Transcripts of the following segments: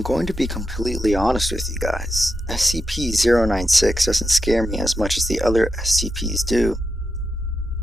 I'm going to be completely honest with you guys. SCP-096 doesn't scare me as much as the other SCPs do.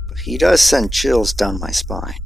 But he does send chills down my spine.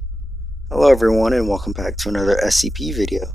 Hello everyone and welcome back to another SCP video.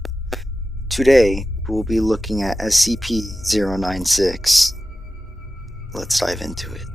Today, we'll be looking at SCP-096. Let's dive into it.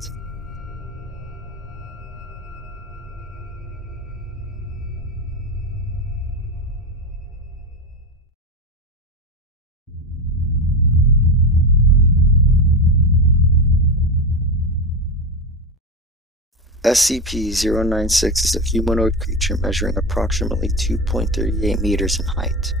SCP-096 is a humanoid creature measuring approximately 2.38 meters in height.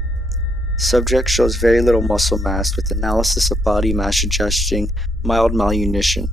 Subject shows very little muscle mass with analysis of body mass suggesting mild malnutrition.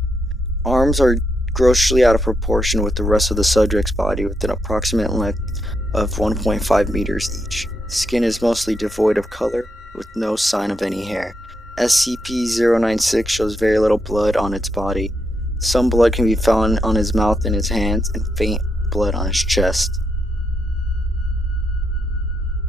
Arms are grossly out of proportion with the rest of the subject's body with an approximate length of 1.5 meters each. Skin is mostly devoid of color with no sign of any hair. SCP-096 shows very little blood on its body. Some blood can be found on his mouth and his hands, and faint blood on his chest.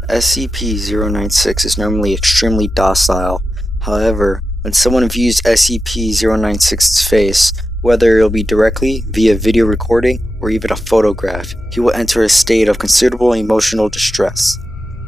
SCP-096 is normally extremely docile. However, when someone views SCP-096's face, whether it'll be directly, via video recording, or even a photograph, he will enter a state of considerable emotional distress.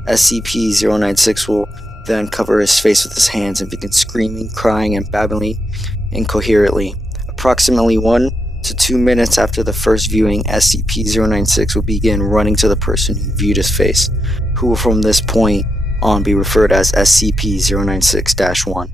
SCP-096 will then cover his face with his hands and begin screaming, crying, and babbling incoherently. Approximately 1 to 2 minutes after the first viewing, SCP-096 will begin running to the person who viewed his face, who will from this point on be referred as SCP-096-1.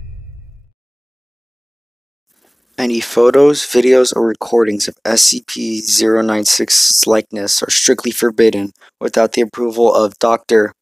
Any photos, videos, or recordings of SCP-096's likeness are strictly forbidden without the approval of Dr.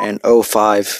and O5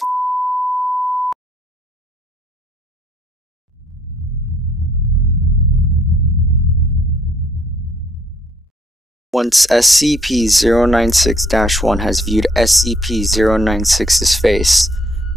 Once SCP-096-1 has viewed SCP-096's face,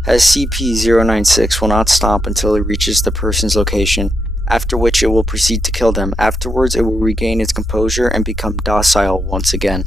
SCP-096 will not stop until it reaches the person's location, after which it will proceed to kill them. Afterwards, it will regain its composure and become docile once again.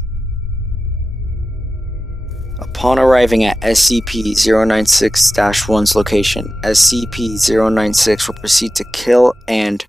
Upon arriving at SCP-096-1's location, SCP-096 will proceed to kill and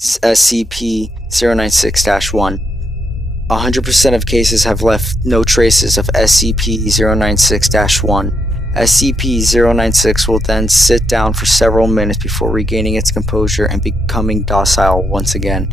SCP-096-1. Uh, 100% of cases have left no traces of SCP-096-1. SCP-096 will then sit down for several minutes before regaining its composure and becoming docile once again.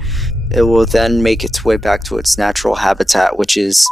It will then make its way back to its natural habitat, which is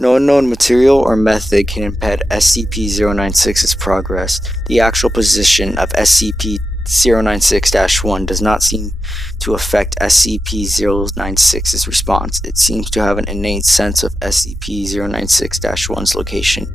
No unknown material or method can impede SCP-096's progress. The actual position of SCP-096-1 does not seem to affect SCP-096's response. It seems to have an innate sense of SCP-096-1's location.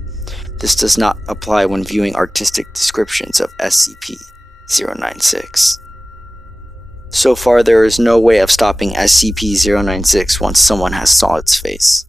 This does not apply when viewing artistic descriptions of SCP-096. So far, there is no way of stopping SCP-096 once someone has saw its face.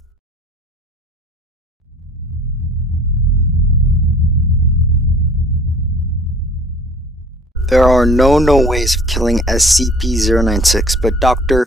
There are no known ways of killing SCP-096, but Dr.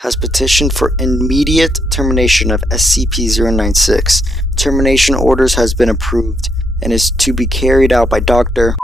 has petitioned for immediate termination of SCP-096. Termination orders has been approved and is to be carried out by Dr.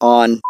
on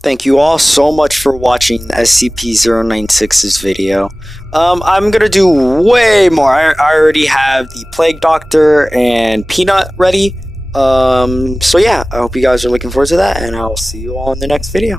Thank you all so much for watching SCP-096's video. Um, I'm gonna do way more. I, I already have the Plague Doctor and Peanut ready. Um, so yeah, I hope you guys are looking forward to that, and I'll see you all in the next video.